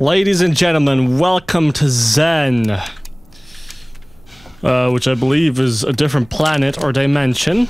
Ladies and gentlemen, welcome to Xen. Uh, which I believe is a different planet or dimension.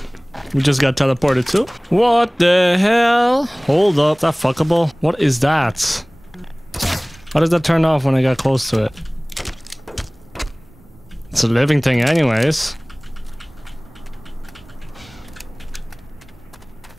We just got teleported to. What the hell? Hold up, that fuckable. What is that? How does that turn off when I got close to it? It's a living thing anyways.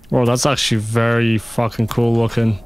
Well, that's actually very fucking cool looking.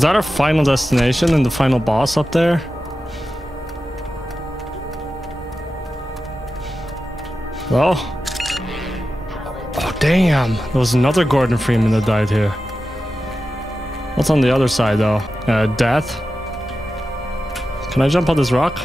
Is that our final destination and the final boss up there? Well. Oh, damn. There was another Gordon Freeman that died here. What's on the other side, though? Uh, death? Can I jump on this rock?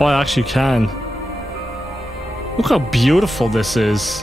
Oh, I actually can. Look how beautiful this is.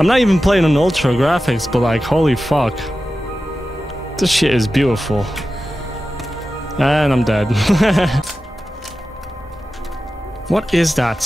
I'm not even playing on ultra graphics, but like, holy fuck. This shit is beautiful. And I'm dead. what is that?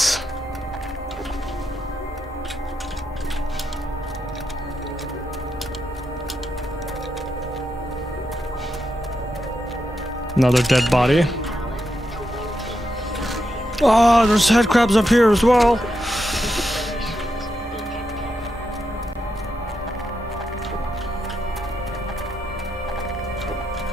Another dead body. Oh, there's head crabs up here as well.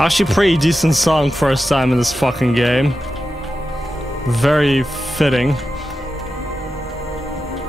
Actually, pretty decent song first time in this fucking game. Very fitting.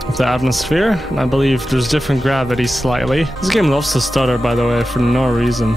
Of the atmosphere. And I believe there's different gravity slightly. This game loves to stutter, by the way, for no reason.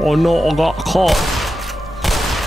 Oh no, I got caught.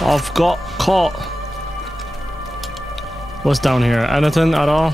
I've got caught. What's down here? Anything at all?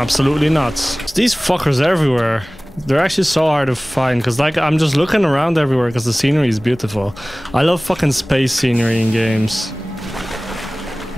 Absolutely not. These fuckers everywhere. They're actually so hard to find because like I'm just looking around everywhere because the scenery is beautiful. I love fucking space scenery in games.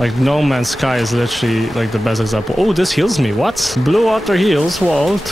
Like No Man's Sky is literally like the best example. Oh, this heals me. What? Blue water heals, Walt.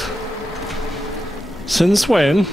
Since when?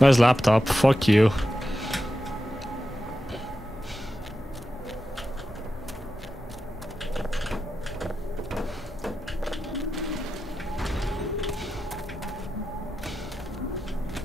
Nice laptop. Fuck you.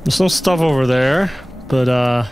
There's some stuff over there, but uh,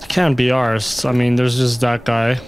it can't be ours. I mean, there's just that guy.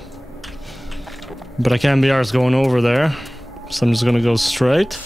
But I can't be ours going over there. So I'm just gonna go straight.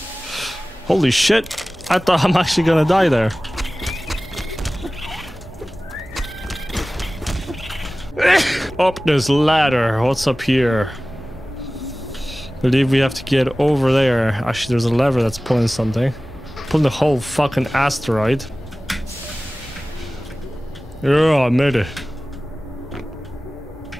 Holy shit! I thought I'm actually gonna die there. up this ladder. What's up here? believe we have to get over there. Actually, there's a lever that's pulling something. Pulling the whole fucking asteroid. Yeah, I made it.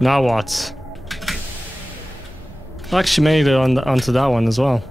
Now what? I actually made it on the, onto that one as well.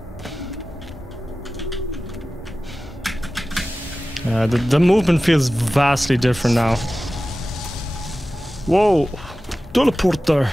Uh, the, the movement feels vastly different now. Whoa! Teleporter!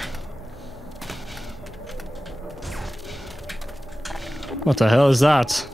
What the hell is that?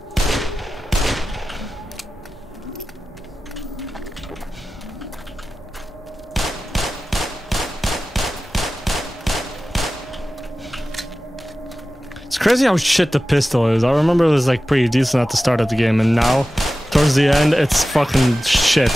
Crazy how shit the pistol is. I remember it was like pretty decent at the start of the game, and now, towards the end, it's fucking shit.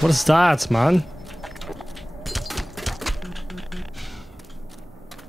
What is that, man?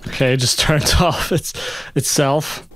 Okay, just turned off its itself.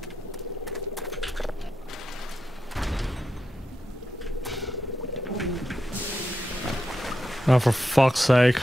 Oh, for fuck's sake.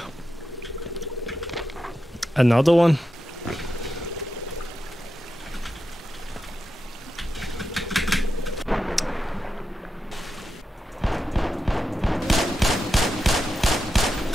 Another one?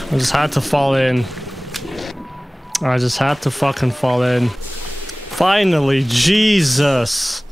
I just had to fall in. I just had to fucking fall in. Finally, Jesus!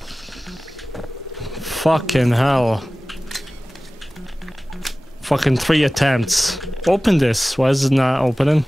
Fucking hell. Fucking three attempts. Open this. Why is it not opening?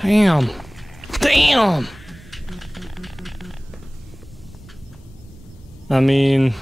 Damn. Damn. I mean,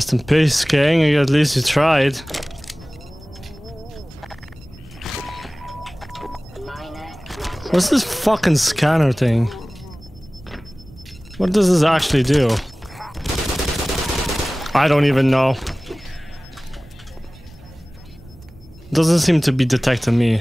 rest in peace, King. At least you tried. What's this fucking scanner thing? What does this actually do? I don't even know. Doesn't seem to be detecting me.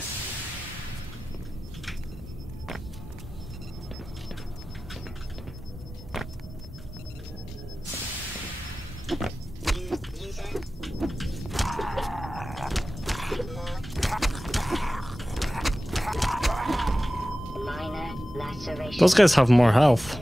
Those guys have more health.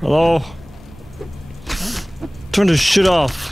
Hello? Turn this shit off.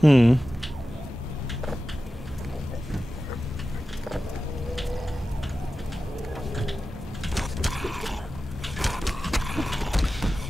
Hmm.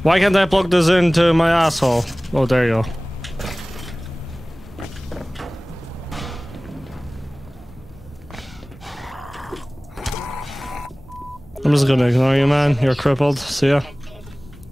Why can't I plug this into my asshole? Oh, there you go. I'm just gonna ignore you, man. You're crippled. See ya.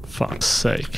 Fuck's sake.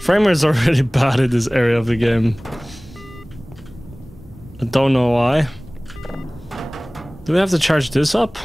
Frame rate's already bad in this area of the game. I don't know why. Do we have to charge this up?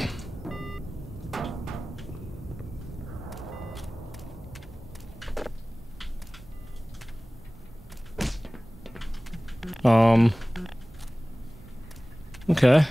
Um... Okay.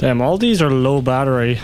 Damn, all these are low battery.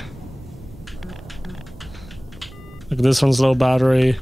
Like this one's low battery.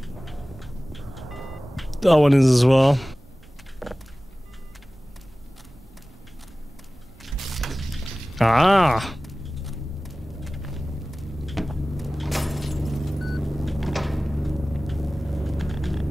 That one is as well. Ah!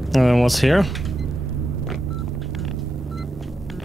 And then what's here?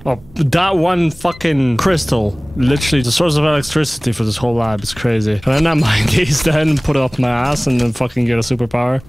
Oh, that one fucking crystal. Literally the source of electricity for this whole lab is crazy. Can I not mine these then, put it up my ass and then fucking get a superpower?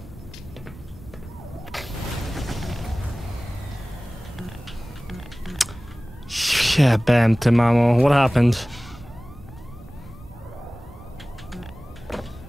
Yeah, bam, Timamo. What happened?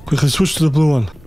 Quickly switch to the blue one.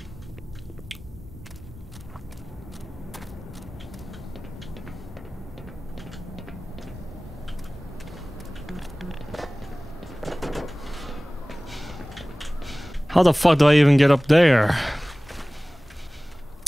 How the fuck do I even get up there?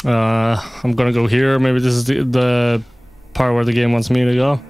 Uh, I'm gonna go here. Maybe this is the, the part where the game wants me to go.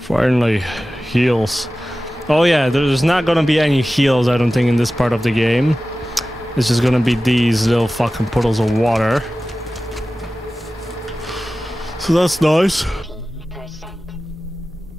Finally, heals. Oh yeah, there's not gonna be any heals, I don't think, in this part of the game. It's just gonna be these little fucking puddles of water. So that's nice.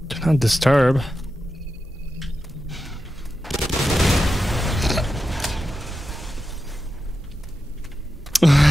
Do not disturb.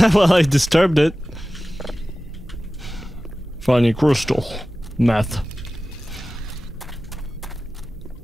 well, I disturbed it. Finding crystal. Meth.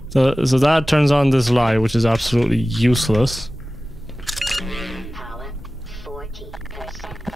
So, so that turns on this light, which is absolutely useless.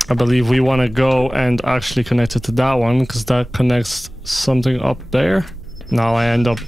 I believe we want to go and actually connect it to that one, because that connects something up there. Now I end up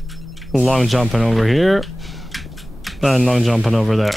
long jumping over here, and long jumping over there.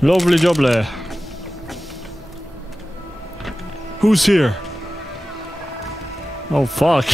Lovely jubbly. Who's here? Oh, fuck.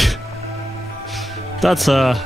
That's a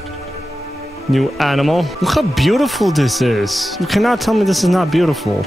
new animal. Look how beautiful this is. You cannot tell me this is not beautiful.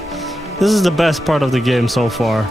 This is the best part of the game so far.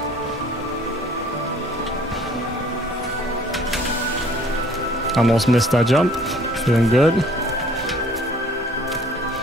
Almost missed that jump. Feeling good.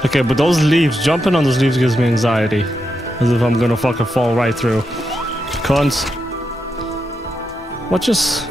Okay, but those leaves, jumping on those leaves gives me anxiety. As if I'm gonna fucking fall right through. Cons. What just...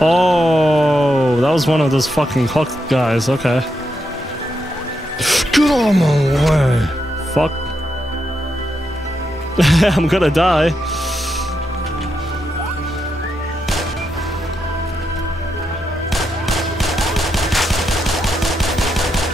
Oh, that was one of those fucking hook guys. Okay. Get on my way. Fuck. I'm gonna die.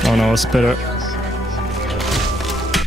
Oh no, a spitter.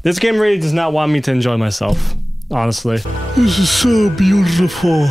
This game really does not want me to enjoy myself, honestly. This is so beautiful.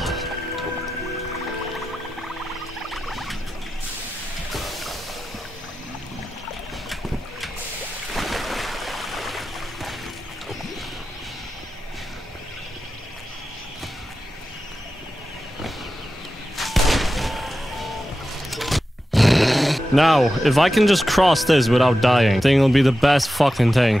Now, if I can just cross this without dying, I think it'll be the best fucking thing.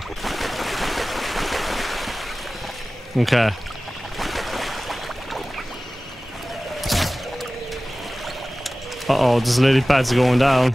Okay. Uh-oh, this lily pad's going down.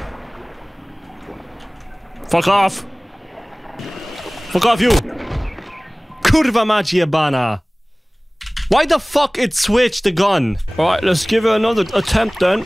Fuck off! Fuck off, you! Kurva magia bana! Why the fuck it switched the gun? Alright, let's give it another attempt then.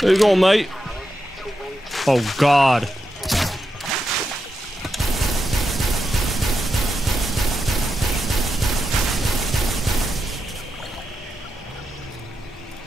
There you go, mate. Oh, God.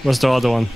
Where's the other one?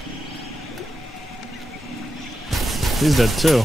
He's dead too.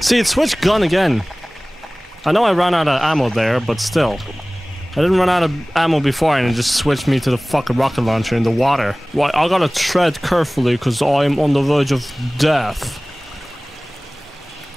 See, it switched gun again. I know I ran out of ammo there, but still. I didn't run out of ammo before and it just switched me to the fucking rocket launcher in the water. I gotta tread carefully because I'm on the verge of death.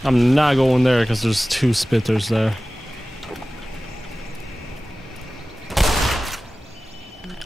I'm not going there because there's two spitters there.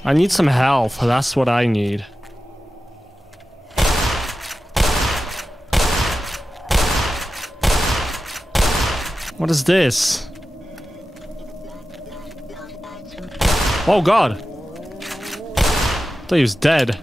I need some health. That's what I need. What is this? Oh god! I thought he was dead.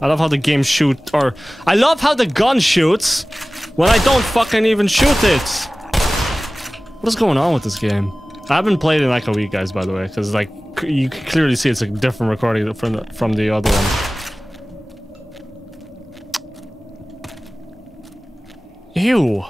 I love how the game shoot or I love how the gun shoots when I don't fucking even shoot it. What is going on with this game? I haven't played in like a week, guys, by the way, because it's like you can clearly see it's a different recording from the from the other one. Ew.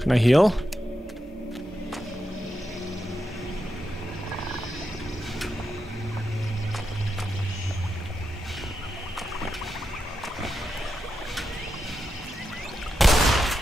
Can I heal?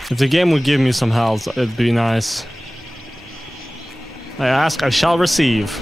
If the game would give me some health, it'd be nice. I ask, I shall receive.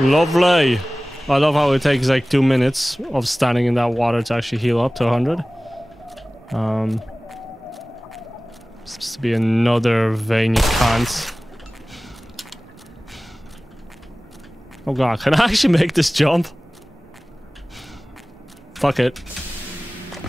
Lovely. I love how it takes like two minutes of standing in that water to actually heal up to 100. Um, seems to be another veiny cunt. Oh god, can I actually make this jump? Fuck it.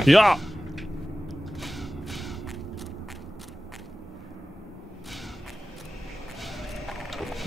Yeah!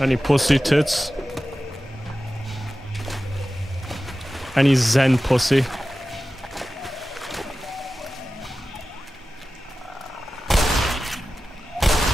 Any pussy tits? Any Xen pussy?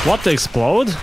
What, they explode?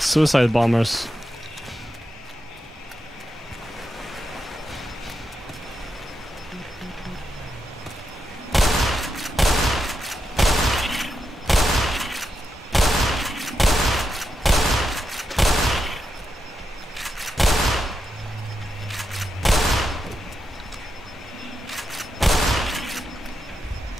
Suicide bombers.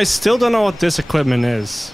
I still don't know what this equipment is.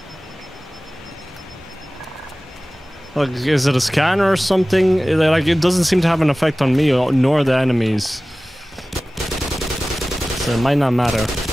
Like, is it a scanner or something? Like, it doesn't seem to have an effect on me nor the enemies. So it might not matter.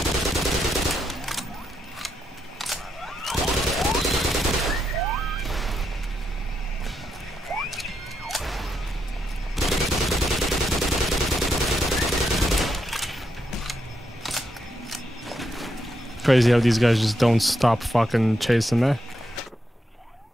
Crazy how these guys just don't stop fucking chasing me.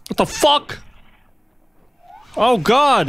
What the fuck? Oh god!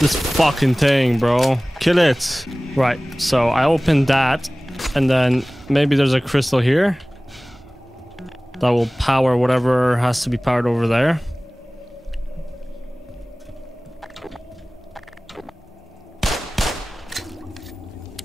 This fucking thing, bro. Kill it. Right, so I opened that, and then maybe there's a crystal here that will power whatever has to be powered over there.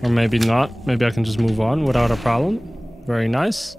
Or maybe not. Maybe I can just move on without a problem. Very nice.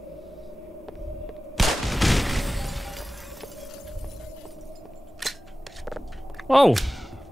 Oh,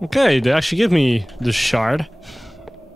okay. They actually give me the shard.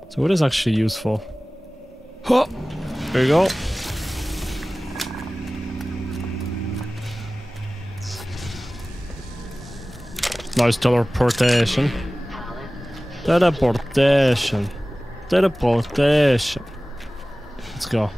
So it is actually useful. Huh. There you go. Nice teleportation. Teleportation. Teleportation. Let's go.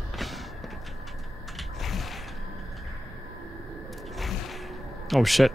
Oh shit.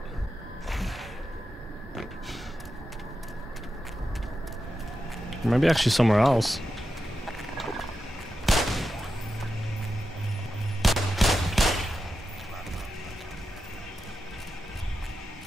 Maybe actually somewhere else.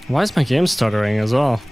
Why is my game stuttering as well?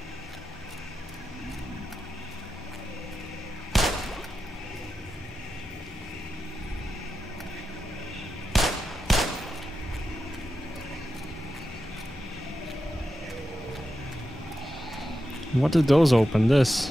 What did those open? This.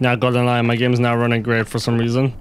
Not gonna lie, my game's not running great for some reason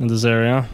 in this area.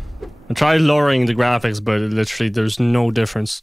I tried lowering the graphics, but literally there's no difference.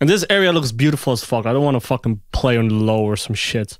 And this area looks beautiful as fuck. I don't want to fucking play on low or some shit.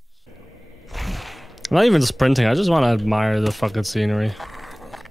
I'm not even sprinting. I just want to admire the fucking scenery.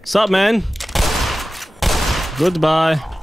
Sup, man? Goodbye.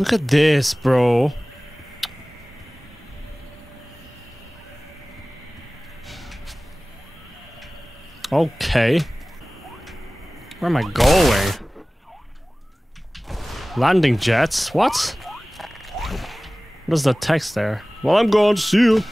Look at this, bro. Okay. Where am I going? Landing jets? What? What is the text there? Well, I'm going. To see you.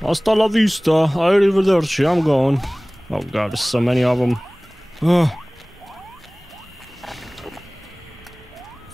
Hasta la vista. Arrivederci. I'm going. Oh god, there's so many of them. Oh.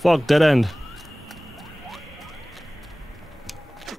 Fuck, dead end.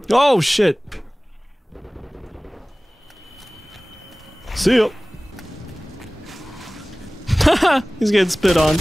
Oh, shit. See you. He's getting spit on.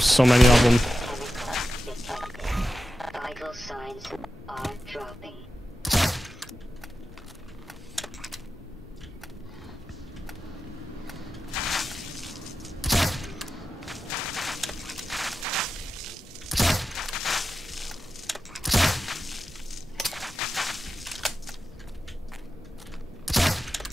So many of them.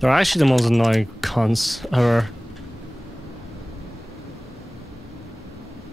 They're actually the most annoying cons ever.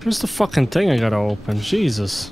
Where's the fucking thing I gotta open? Jesus.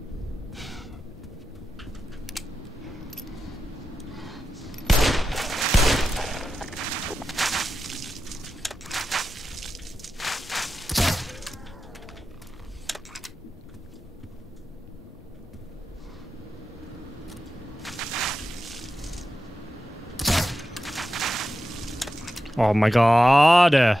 Oh my god.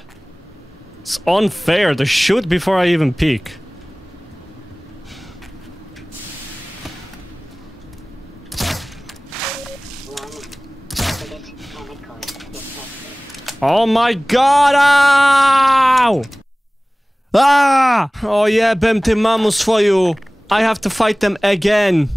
It's unfair to shoot before I even peek. Oh my god! Ow! Ah! Oh yeah, Mamus for you. I have to fight them again.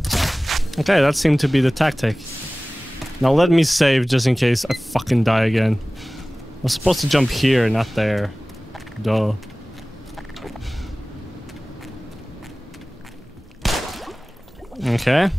Okay, that seemed to be the tactic. Now let me save just in case I fucking die again. I'm supposed to jump here, not there. Duh. Okay.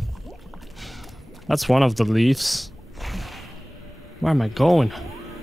That's one of the leaves. Where am I going?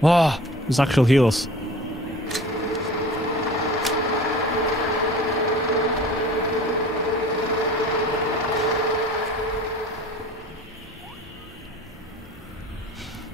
Oh, there's actual heels.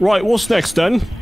Right, what's next then?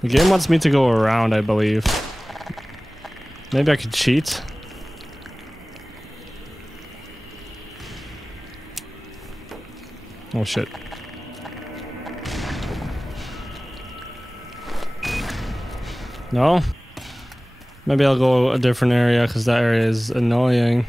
The game wants me to go around, I believe. Maybe I could cheat. Oh shit. No? Maybe I'll go a different area because that area is annoying.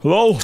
Hello?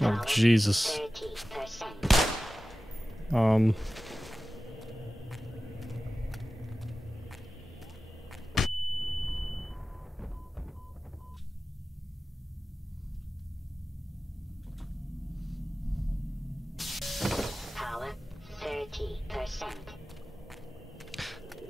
Oh, Jesus. Um...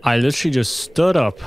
I literally just stood up.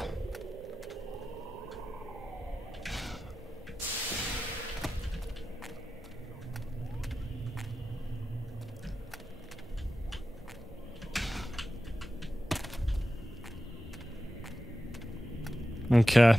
Okay.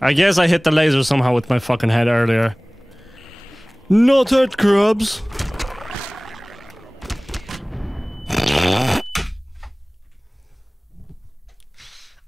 I guess I hit the laser somehow with my fucking head earlier. Not at crabs.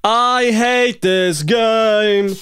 I hate this game.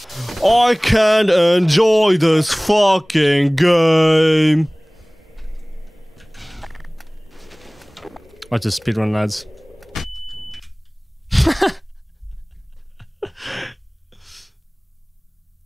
I can't enjoy this fucking game. Watch this speedrun, lads.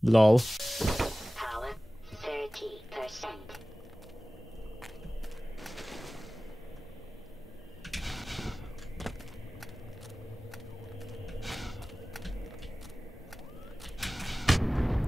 Lol. Power 30%.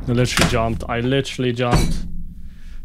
I literally jumped. I literally jumped.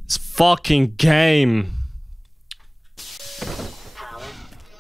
This fucking game. Power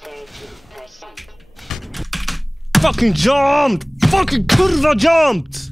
30%. Fucking jumped! Fucking kurwa jumped!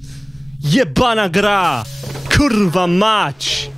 Jebana gra! Kurwa! 30%.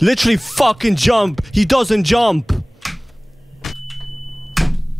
Literally fucking jump! He doesn't jump!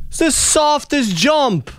It's the softest jump!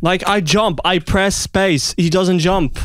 Like, I jump, I press space, he doesn't jump.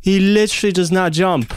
He literally does not jump.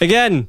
Again!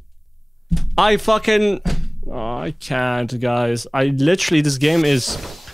I fucking... Oh, I can't, guys. I literally, this game is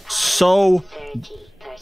so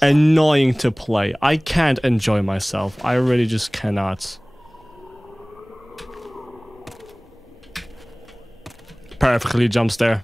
annoying to play. I can't enjoy myself. I really just cannot. Perfectly jumps there.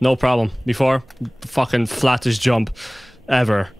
No problem. Before, fucking flattest jump ever.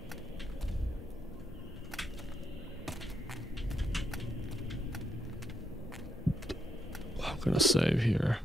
Gonna save here.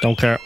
Don't care.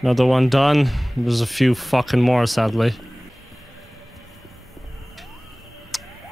Another one done. There's a few fucking more, sadly.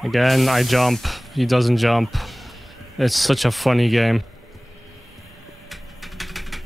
Again, I jump. He doesn't jump. It's such a funny game.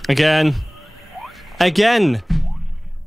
Again. Again!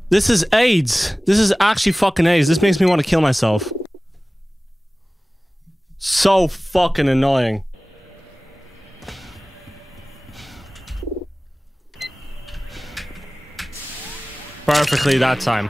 This is AIDS. This is actually fucking AIDS. This makes me want to kill myself. So fucking annoying. Perfectly that time.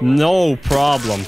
No problem.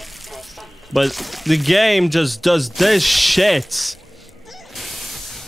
But the game just does this shit.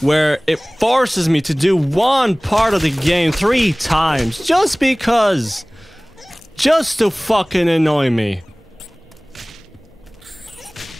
Where it forces me to do one part of the game three times. Just because. Just to fucking annoy me.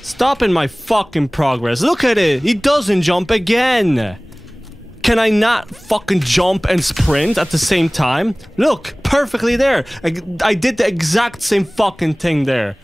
Stopping my fucking progress. Look at it. He doesn't jump again. Can I not fucking jump and sprint at the same time? Look, perfectly there. I, I did the exact same fucking thing there.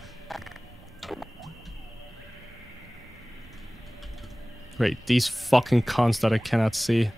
Great, these fucking cons that I cannot see.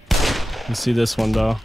You see this one though.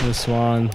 This one.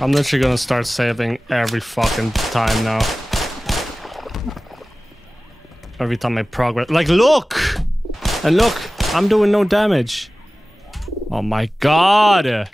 I'm literally gonna start saving every fucking time now. Every time I progress. Like, look! And look, I'm doing no damage. Oh my god!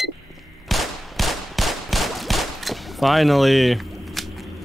Finally.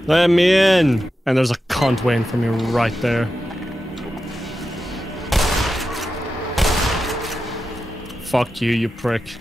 Let me in! And there's a cunt waiting for me right there. Fuck you, you prick.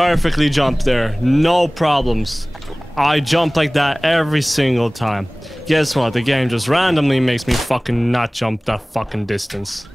Perfectly jumped there. No problems. I jump like that every single time. Guess what? The game just randomly makes me fucking not jump that fucking distance.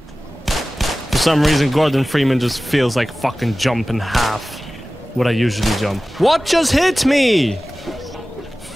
For some reason, Gordon Freeman just feels like fucking jumping half what I usually jump. What just hit me?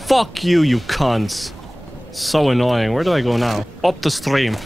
Fuck you, you cunts. So annoying. Where do I go now? Up the stream.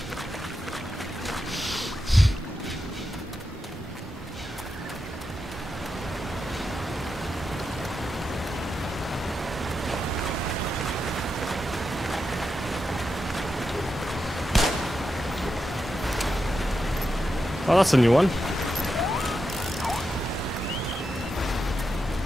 That's a new one.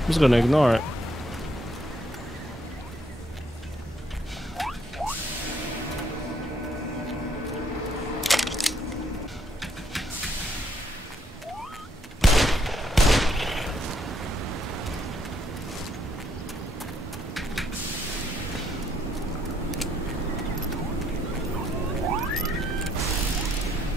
I'm just gonna ignore it.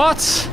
What?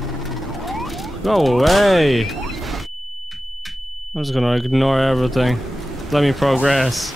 Go away. I'm just gonna ignore everything. Let me progress.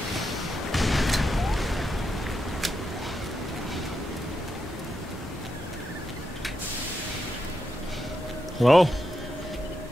Hello?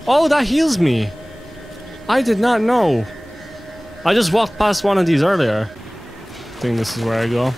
Oh, that heals me. I did not know. I just walked past one of these earlier. I think this is where I go.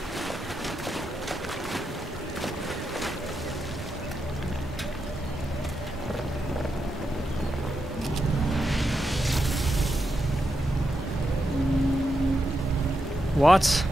What?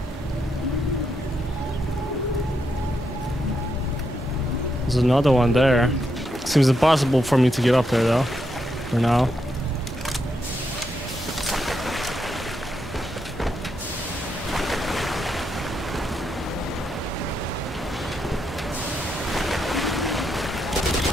There's another one there. Seems impossible for me to get up there though. For now.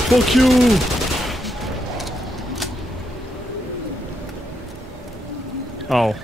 Fuck you! Oh.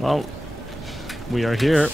Well, we are here.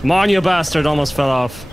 Come on, you bastard! Almost fell off.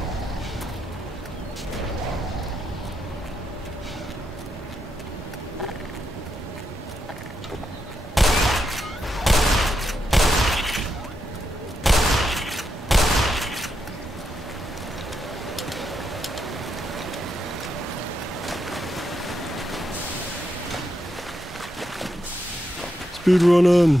Speed running.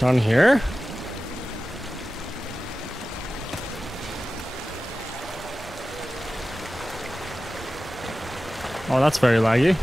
Down here? Oh, that's very laggy.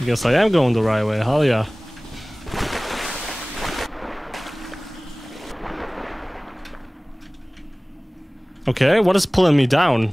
I guess I am going the right way, hell yeah. Okay, what is pulling me down?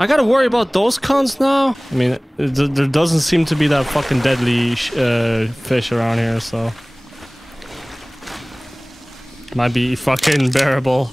I gotta worry about those cons now? I mean, there doesn't seem to be that fucking deadly uh, fish around here, so... Might be fucking bearable.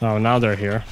Oh, now they're here.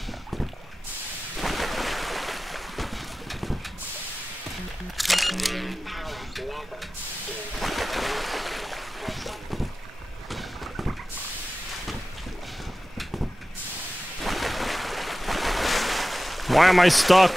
Am I stuck?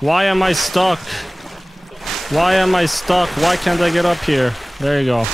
Why am I stuck? Why am I stuck? Why can't I get up here? There you go.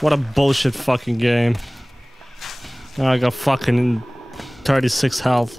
What a bullshit fucking game. Now I got fucking 36 health.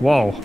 Whoa.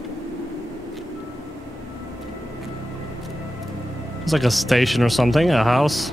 It's like a station or something, a house.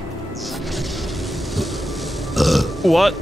Uh. What?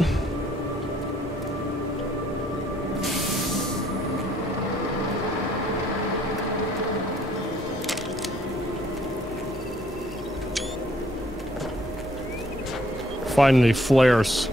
Finally, flares.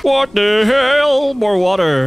What the hell? More water.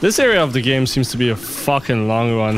This area of the game seems to be a fucking long one.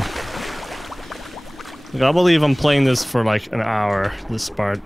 Like, I believe I'm playing this for like an hour, this part.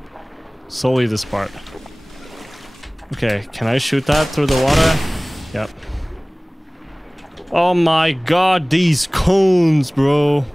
Solely this part. Okay, can I shoot that through the water? Yep. Oh my god, these cones, bro.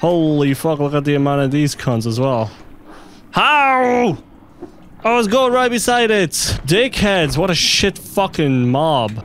Holy fuck, look at the amount of these cones as well. How? I was going right beside it. Dickheads, what a shit fucking mob.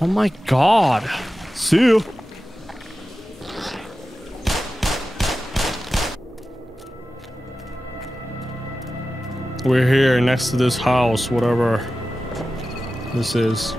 Oh my god. See you. We're here next to this house, whatever this is.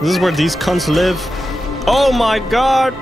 This is where these cunts live. Oh my god!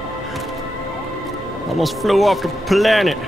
Almost flew off the planet.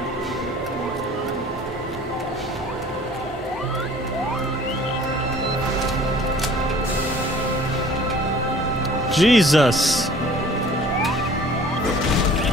Jesus.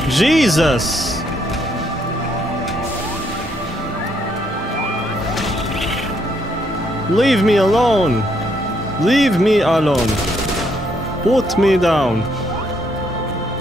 Jesus. Leave me alone. Leave me alone. Put me down.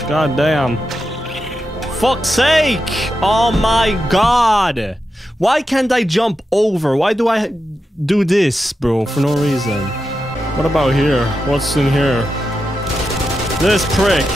God damn. Fuck's sake! Oh my god! Why can't I jump over? Why do I do this, bro? For no reason. What about here? What's in here? This prick.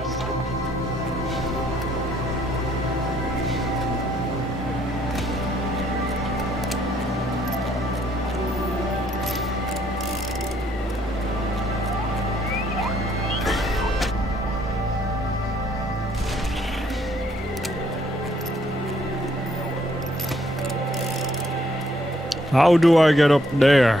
How do I get up there?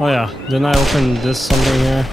Oh yeah, didn't I open this something here?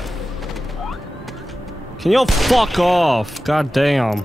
Can you fuck off? God damn.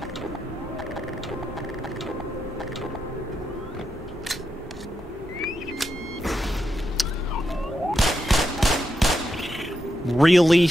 Really?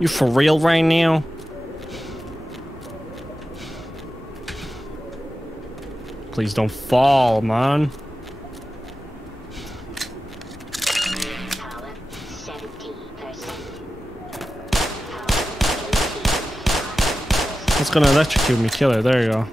You for real right now? Please don't fall, man. Power 70%. It's gonna electrocute me, kill it. There you go.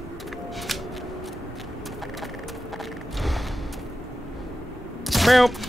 Meow.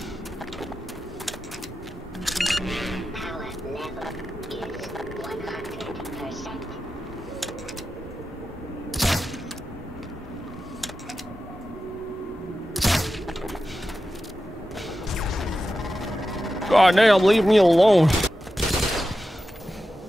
Damn, leave me alone.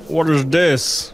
What is this?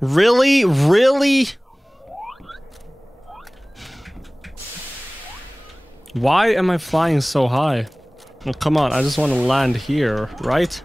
Really? Really? Why am I flying so high? Oh, come on, I just want to land here, right?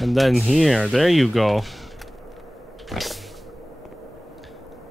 And then here, there you go.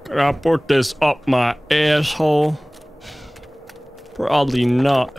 Can I put this up my asshole? Probably not.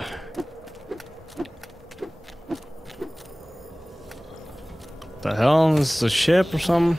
The hell? Is a ship or something?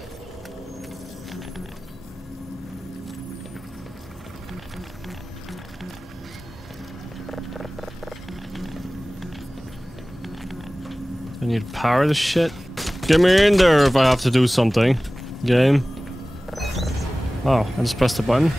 I need to power this shit. Get me in there if I have to do something. Game. Oh, I just pressed the button.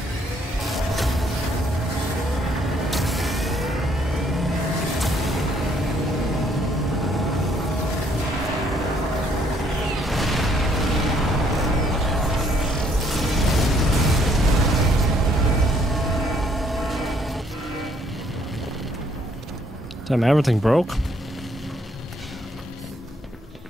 Damn, everything broke.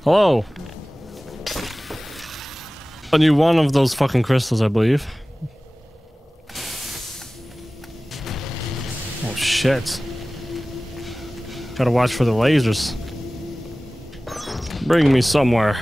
Hello. I need one of those fucking crystals, I believe. Oh shit. Gotta watch for the lasers. Bring me somewhere.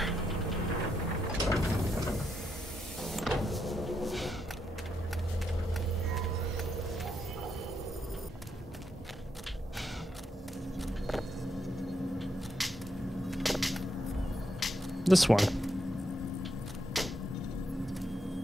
This one.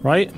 Right?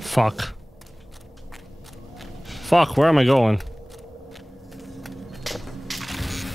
Fuck. Fuck, where am I going?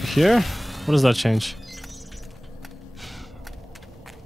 Here? What does that change?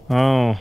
Oh.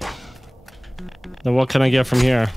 Then what can I get from here?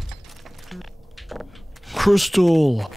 Crystal!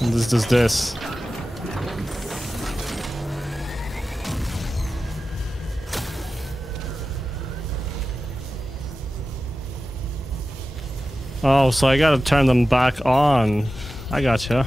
And this does this. Oh, so I gotta turn them back on. I gotcha.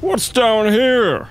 What's down here?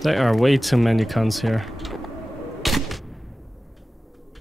There are way too many cons here.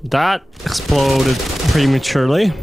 That exploded prematurely.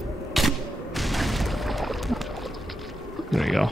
There you go.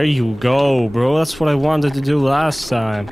There you go, bro. That's what I wanted to do last time.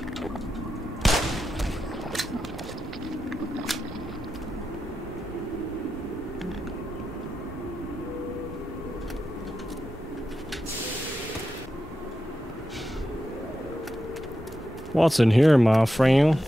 What's in here, my friend?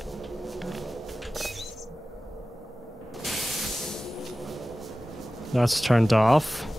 That's turned off.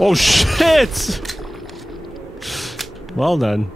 Oh shit! Well then.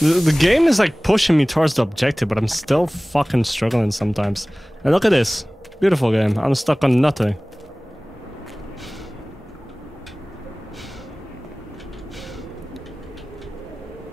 The, the game is like pushing me towards the objective, but I'm still fucking struggling sometimes. And look at this. Beautiful game. I'm stuck on nothing.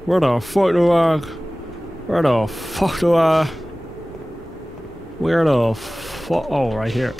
Where the fuck do I... Where the fuck do I... Where the fuck... Oh, right here.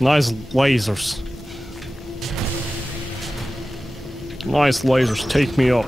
Nice lasers. Nice lasers, take me up.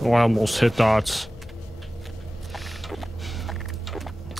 Oh, I almost hit that.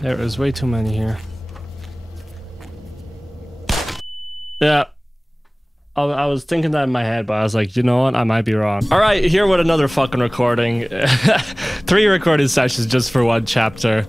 There is way too many here. Yeah. I, I was thinking that in my head, but I was like, you know what? I might be wrong. All right, here with another fucking recording. Three recording sessions just for one chapter.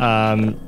Um,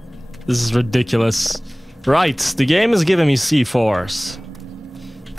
this is ridiculous. Right, the game is giving me C4s.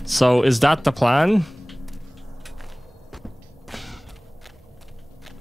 So is that the plan?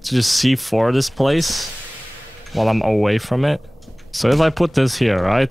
to just C4 this place while I'm away from it. So if I put this here, right?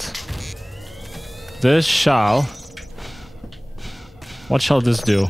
This shall... What shall this do?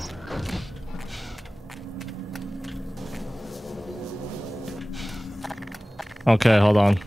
Okay, hold on.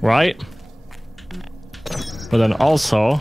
Right? But then also...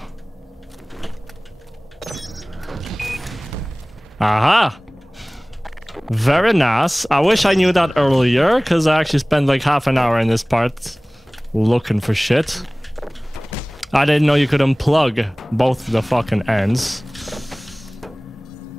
Aha! Very nice. I wish I knew that earlier, because I actually spent like half an hour in this part looking for shit. I didn't know you could unplug both the fucking ends.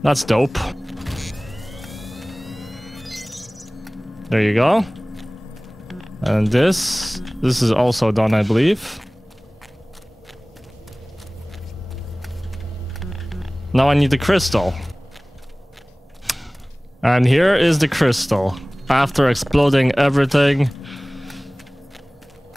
That's dope. There you go. And this, this is also done, I believe. Now I need the crystal. And here is the crystal. After exploding everything.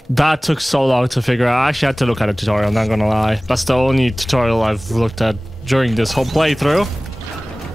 That took so long to figure out. I actually had to look at a tutorial, I'm not gonna lie. That's the only tutorial I've looked at during this whole playthrough.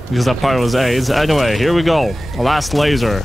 Because that part was AIDS. Anyway, here we go. Last laser.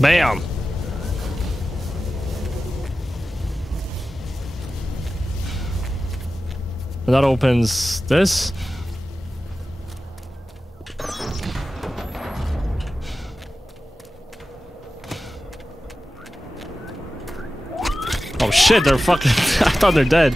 Bam! That opens this. Oh shit, they're fucking... I thought they're dead.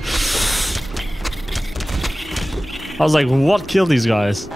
I was like, what killed these guys?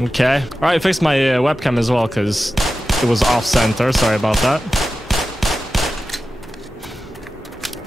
Okay. Alright, fixed my uh, webcam as well, because it was off-center. Sorry about that.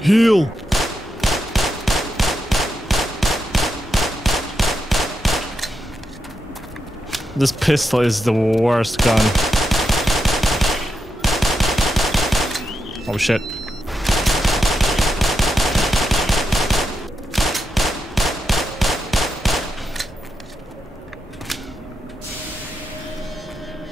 Heal! This pistol is the worst gun. Oh shit.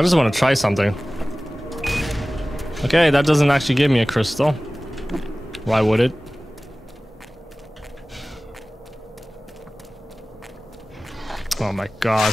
I just want to try something. Okay, that doesn't actually give me a crystal. Why would it? Oh my god.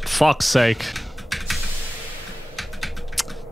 Fuck's sake.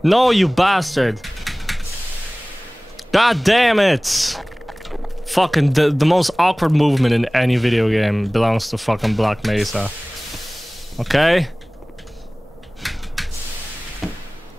No, you bastard. God damn it. Fucking the, the most awkward movement in any video game belongs to fucking Black Mesa. Okay?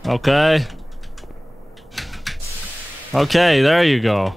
Okay. Okay, there you go.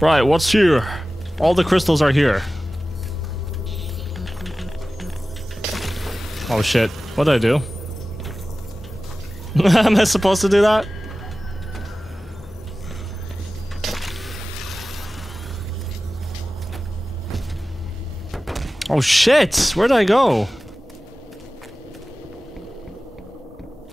Right, what's here? All the crystals are here. Oh shit, what did I do? Am I supposed to do that? Oh shit, where did I go?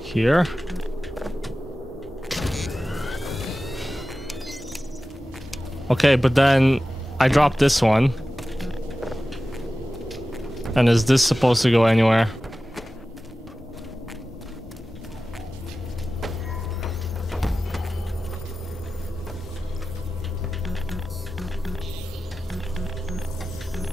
Here? Okay, but then I dropped this one. And is this supposed to go anywhere?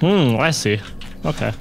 Hmm, I see. Okay.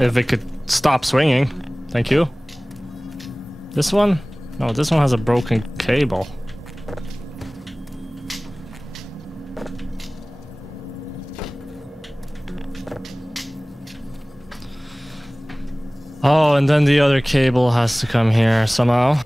If it could stop swinging. Thank you. This one? No, this one has a broken cable. Oh, and then the other cable has to come here somehow.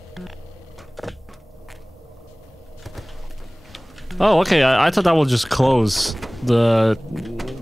Oh, okay. I, I thought that would just close the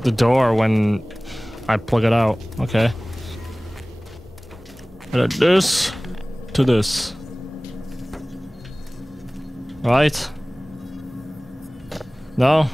the door when I plug it out. Okay. Then this to this. Right? No?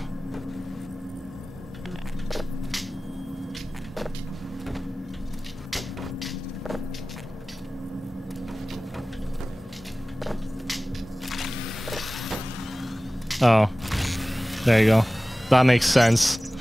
Oh. There you go. That makes sense.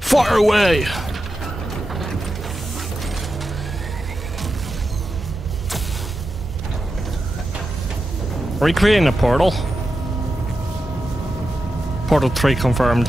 Far away! Are we creating a portal? Portal 3 confirmed.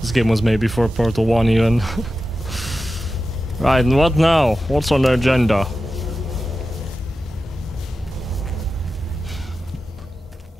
This game was made before Portal 1 even. right, and what now? What's on the agenda?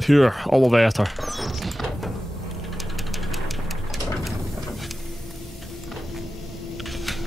Here, elevator.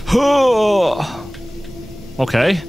okay.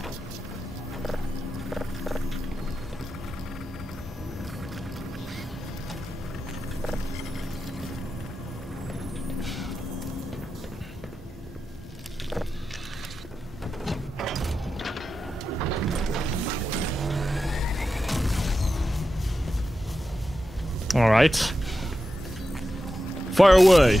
Away.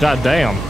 God damn.